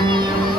Música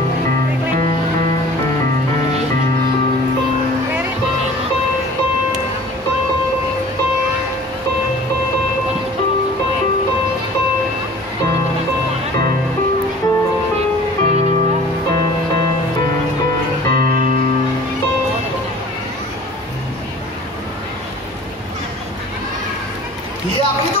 Ya, itu